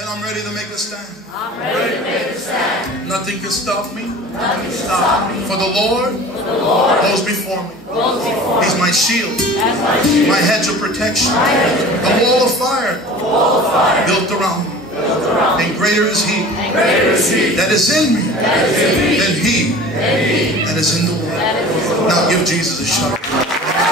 And I'm ready to make a stand. I'm ready to make a stand. Nothing can stop me. Nothing can stop me. For the Lord For the Lord goes before me. goes before He's my shield, my shield. my hedge of protection, My hedge of a wall of fire The wall of fire built around me. built around me. And greater is He And greater is He that is in me that is in me than He than He that is in the world. that is in the world. Now give Jesus a shout.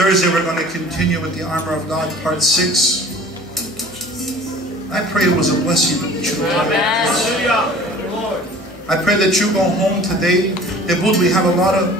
Thursday, we're going to continue with the armor of God, part six. I pray it was a blessing to you. I pray that you go home today. Bud, we have a lot of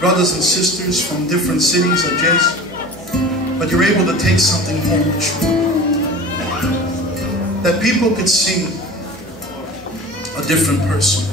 brothers and sisters from different cities of Jays, but you're able to take something home with you. That people could see a different person.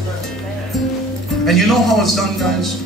And you know how it's done, guys?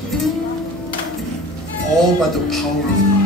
All by the power of God.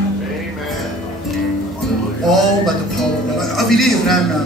All by the power of God. I that now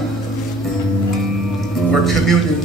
where communion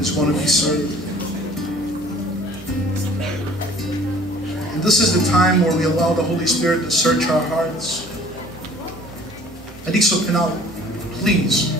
is going to be served. And this is the time where we allow the Holy Spirit to search our hearts. Adiso Pinal, please,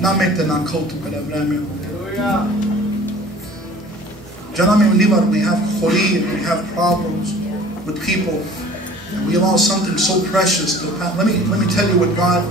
not make the nakotu kadabramyo. Janami Livar, we have kholi we have problems with people. And we allow something so precious to. Let me let me tell you what God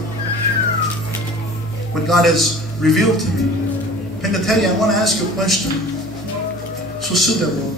what God has revealed to me. Pengateri, I want to ask you a question. So Sudabo.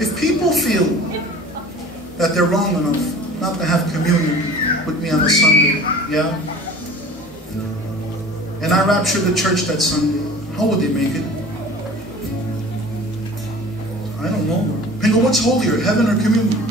If people feel that they're wrong enough not to have communion with me on a Sunday, yeah? And I rapture the church that Sunday, how would they make it? I don't know. Pingo, what's holier, heaven or communion?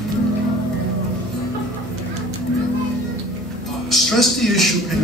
Stress the issue, me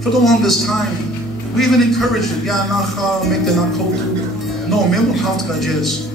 For the longest time, we even encouraged it. Yeah, nacha, make the nakot. No, mesmo haft gajes.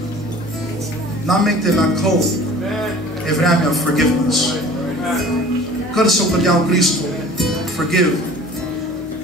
Not make the nakot. Evramia forgiveness. Kada sa pagyaw Cristo. Forgive.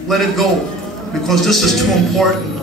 Let it go. Because this is too important.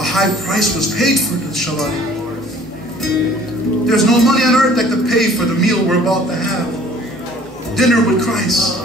A high price was paid for this Shabbat. There's no money on earth that could pay for the meal we're about to have. Dinner with Christ.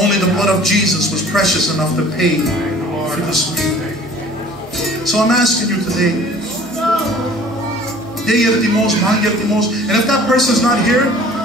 Only the blood of Jesus was precious enough to pay for this meal. So I'm asking you today, Day of the most, and if that person's not here,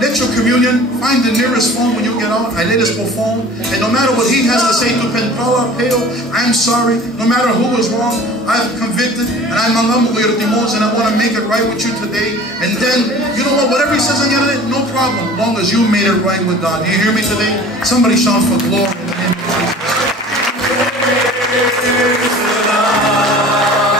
let your communion find the nearest phone when you get out. I let us perform. And no matter what he has to say to Penpala, Pale, I'm sorry. No matter who was wrong, I've convicted. And I'm alambu your demons, and I want to make it right with you today. And then, you know what? Whatever he says on the other day, no problem. As long as you made it right with God. Do you hear me today? Somebody shout for glory.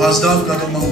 in the name of.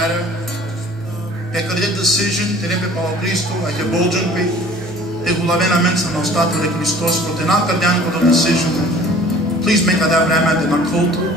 matter. Recolher decision, trebuie pe Cristo, a de bolgen pe regulamentul să nu statul de Hristos, poate n-a cădeam cu the decision. Please make that vremea de la cultul.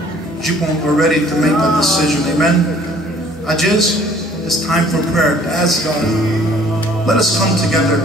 Jupon, we're ready to make that decision. Amen. Ajez, it's time for prayer. Ask God. Let us come together.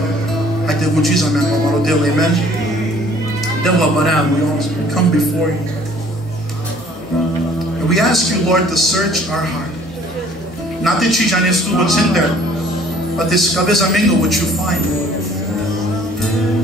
I did what Jesus meant, Amen. Devil, we all come before you. And we ask you, Lord, to search our heart. Not that you just what's in there, but this mingo what you find.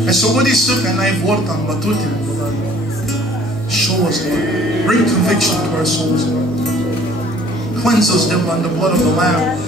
And so what is it and I vortam batutim. Show us, Lord. Bring conviction to our souls, Lord. Cleanse us, devil, in the blood of the Lamb.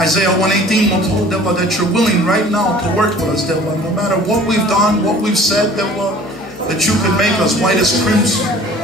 Isaiah 118 will told devil that you're willing right now to work with us, devil. No matter what we've done, what we've said, devil, that you could make us white as crimson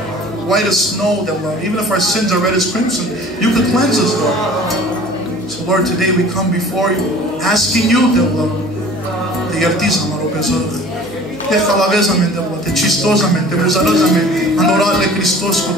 white as snow, that Lord, even if our sins are red as crimson, you could cleanse us, Lord. So Lord, today we come before you, asking you, that Lord, te iartizam, Lord, te jalavesamente, Lord, te chistosamente, musarosamente, adorarle Christos cu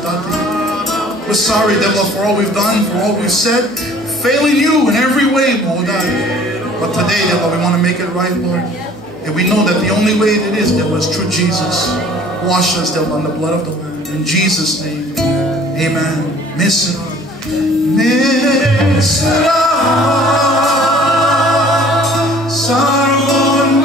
We're sorry, dear Lord, for all we've done, for all we've said, failing you in every way, Lord. But today, dear Lord, we want to make it right, Lord. And we know that the only way it is, dear Lord, is through Jesus. Wash us, dear Lord, in the blood of the Lamb. In Jesus' name, amen. Misra. Misra.